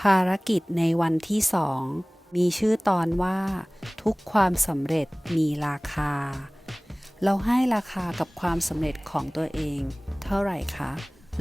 ภารกิจในวันที่สองมีชื่อตอนว่า ทุกความสำเร็จมีราคา เราให้ราคากับความสำเร็จของตัวเอง เท่าไหร่คะ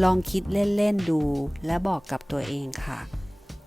ลองคิดเล่น ๆ ดูและบอกกับตัวเองค่ะ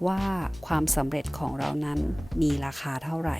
ว่าความสำเร็จของเรานั้นมีราคาเท่าไหร่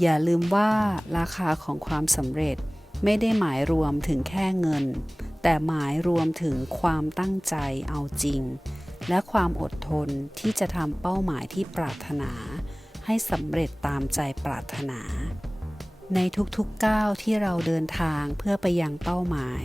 อย่าลืมว่าราคาของความสำเร็จไม่ได้หมายรวมถึงแค่เงิน แต่หมายรวมถึงความตั้งใจเอาจริง และความอดทนที่จะทำเป้าหมายที่ปรารถนา ให้สำเร็จตามใจปรารถนา ในทุกๆก้าวที่เราเดินทางเพื่อไปยังเป้าหมาย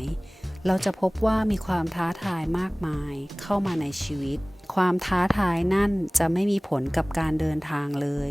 เราจะพบว่ามีความท้าทายมากมายเข้ามาในชีวิต ความท้าทายนั่นจะไม่มีผลกับการเดินทางเลย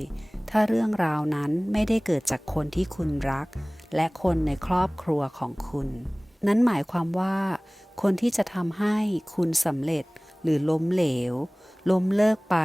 ถ้าเรื่องราวนั้นไม่ได้เกิดจากคนที่คุณรัก และคนในครอบครัวของคุณ นั้นหมายความว่า คนที่จะทำให้คุณสำเร็จ หรือล้มเหลว ล้มเลิกไป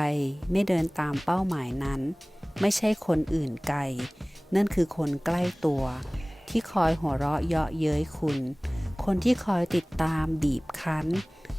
ไม่เดินตามเป้าหมายนั้น ไม่ใช่คนอื่นไกล นั่นคือคนใกล้ตัว ที่คอยหัวเราะเยาะเย้ยคุณ คนที่คอยติดตามบีบคั้น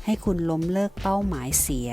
ให้คุณล้มเลิกเป้าหมายเสีย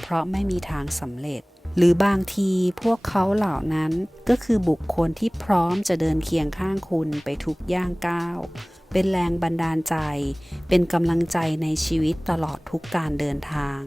เพราะไม่มีทางสำเร็จ หรือบางทีพวกเขาเหล่านั้นก็คือบุคคลที่พร้อมจะเดินเคียงข้างคุณไปทุกย่างก้าว เป็นแรงบันดาลใจ เป็นกำลังใจในชีวิตตลอดทุกการเดินทาง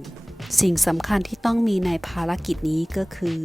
สิ่งสำคัญที่ต้องมีในภารกิจนี้ก็คือ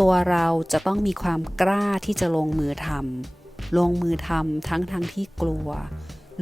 ตัวเราจะต้องมีความกล้าที่จะลงมือทำลงมือทำทั้งทั้งที่กลัว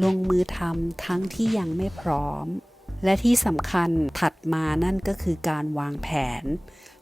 ลงมือทำทั้งที่ยังไม่พร้อม และที่สำคัญถัดมานั่นก็คือการวางแผน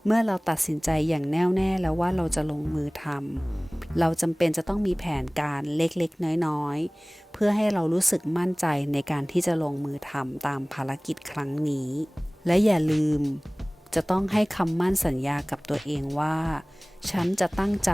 เมื่อเราตัดสินใจอย่างแน่วแน่แล้วว่าเราจะลงมือทำเราจำเป็นจะต้องมีแผนการเล็กๆ น้อยๆ เพื่อให้เรารู้สึกมั่นใจในการที่จะลงมือทำตามภารกิจครั้งนี้ และอย่าลืมจะต้องให้คำมั่นสัญญากับตัวเองว่า ฉันจะตั้งใจ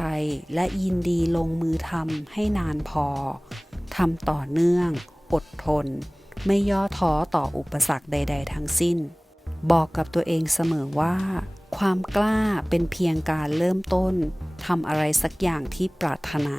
และยินดีลงมือทำให้นานพอทำต่อเนื่อง อดทน ไม่ย่อท้อต่ออุปสรรคใด ๆ ทั้งสิ้น บอกกับตัวเองเสมอว่า ความกล้าเป็นเพียงการเริ่มต้นทำอะไรสักอย่างที่ปรารถนา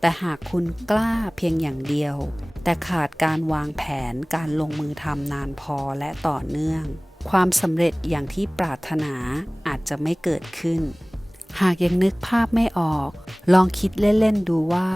แต่หากคุณกล้าเพียงอย่างเดียว แต่ขาดการวางแผนการลงมือทำนานพอและต่อเนื่อง ความสำเร็จอย่างที่ปรารถนาอาจจะไม่เกิดขึ้น หากยังนึกภาพไม่ออก ลองคิดเล่น ๆ ดูว่า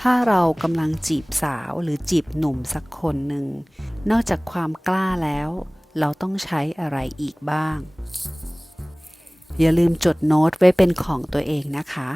ถ้าเรากำลังจีบสาวหรือจีบหนุ่มสักคนหนึ่ง นอกจากความกล้าแล้ว เราต้องใช้อะไรอีกบ้าง อย่าลืมจดโน้ตไว้เป็นของตัวเองนะคะ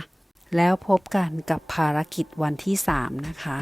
แล้วพบกันกับภารกิจวันที่ 3 นะคะ